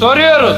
Soruyoruz.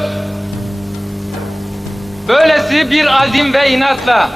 Böylesi bir azim ve inatla,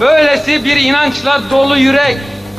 böylesi bir inançla dolu yürek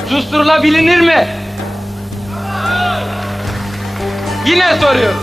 susturulabilir mi? Yine soruyoruz.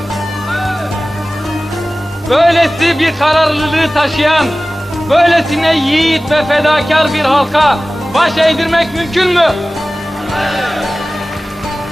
Böylesi bir kararlılığı taşıyan, böylesine yiğit ve fedakar bir halka baş eğdirmek mümkün mü?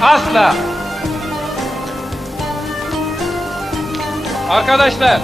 Asla. Arkadaşlar,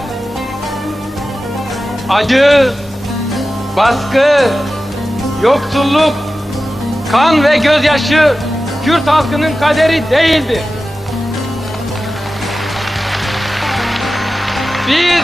acı, baskı, yoksulluk, kan ve gözyaşı Kürt halkının kaderi değildir. Biz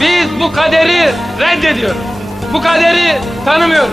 biz bu kaderi reddediyoruz. Bu kaderi tanımıyoruz.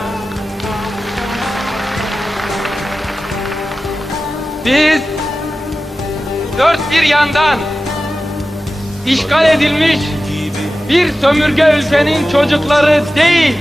Biz dört bir yandan işgal edilmiş bir sömürge ülkenin çocukları değil,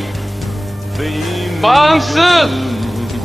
bağımsız,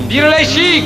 birleşik,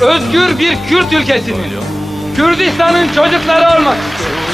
özgür bir Kürt ülkesinin, Kürdistan'ın çocukları olmak istiyoruz.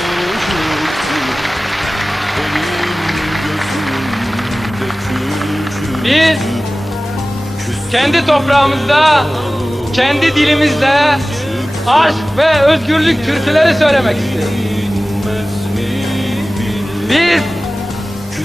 Biz kendi toprağımızda, kendi dilimizle aşk ve özgürlük türküleri söylemek istiyoruz. Biz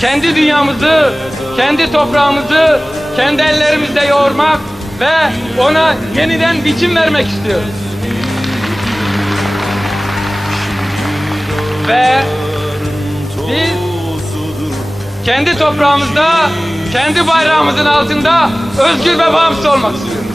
kendi dünyamızı, kendi toprağımızı kendi ellerimizle yoğurmak ve ona yeniden biçim vermek istiyoruz. Ve biz kendi toprağımızda, kendi bayrağımızın altında özgür ve bağımsız olmak istiyoruz.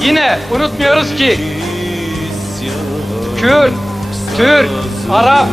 Yine unutmuyoruz ki Kürt, Türk, Arap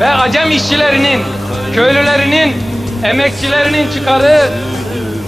ve Acem işçilerinin, köylülerinin, emekçilerinin çıkarı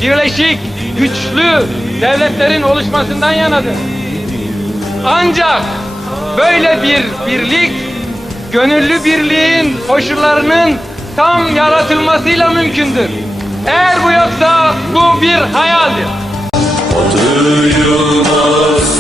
birleşik, güçlü devletlerin oluşmasından yanadır. Ancak böyle bir birlik, gönüllü birliğin koşullarının tam yaratılmasıyla mümkündür. Eğer bu yoksa bu bir hayaldir. Yılmaz,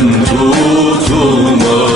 yok den tutulmaz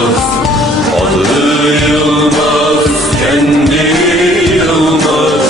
Adı Yılmaz, kendi Yılmaz.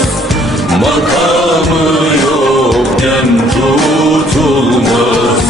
Makamı yok den tutulmaz.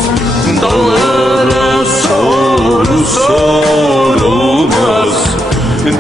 Dağlara soru sorulmaz.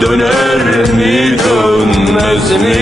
Döner mi dönmez mi